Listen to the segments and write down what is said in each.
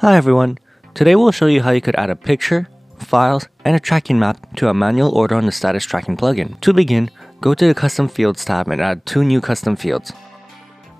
Hi everyone! Today we'll show you how you could add a picture, files, and a tracking map to a manual order on the status tracking plugin. To begin, go to the custom fields tab and add two new custom fields.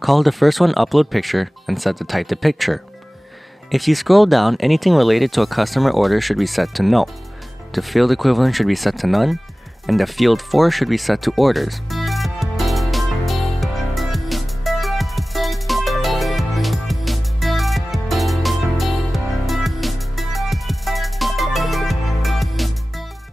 Call the first one upload picture and set the type to picture. If you scroll down, anything related to a customer order should be set to no. The field equivalent should be set to none, and the field for should be set to orders.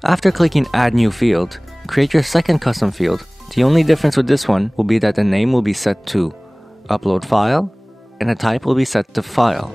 After clicking add new field, create your second custom field. The only difference with this one will be that the name will be set to upload file and the type will be set to file.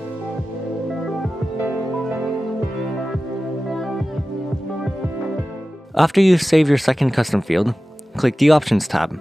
After you save your second custom field, click the Options tab.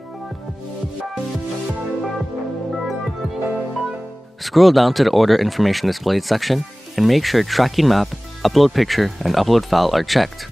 Scroll down to the Order Information Displayed section and make sure Tracking Map, Upload Picture, and Upload File are checked.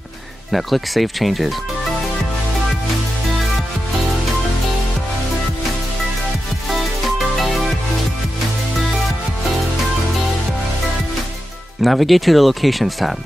Now click Save Changes. Navigate to the Locations tab.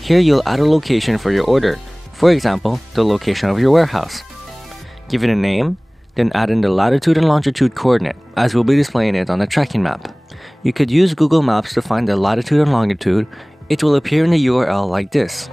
Here you'll add a location for your order, for example, the location of your warehouse. Give it a name, then add in the latitude and longitude coordinate, as we'll be displaying it on the tracking map. You could use Google Maps to find the latitude and longitude. It will appear in the URL like this.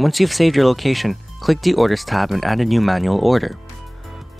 Once you've saved your location, click the Orders tab and add a new manual order.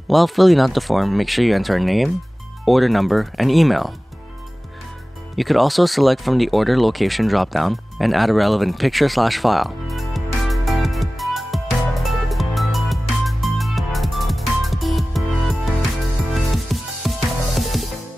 While filling out the form, make sure you enter a name, order number, and email. You could also select from the order location dropdown and add a relevant picture slash file.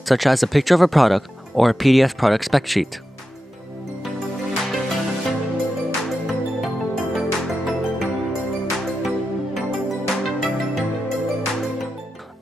such as a picture of a product or a PDF product spec sheet.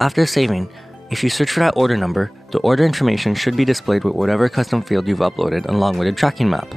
After saving, if you search for that order number, the order information should be displayed with whatever custom field you've uploaded along with a tracking map.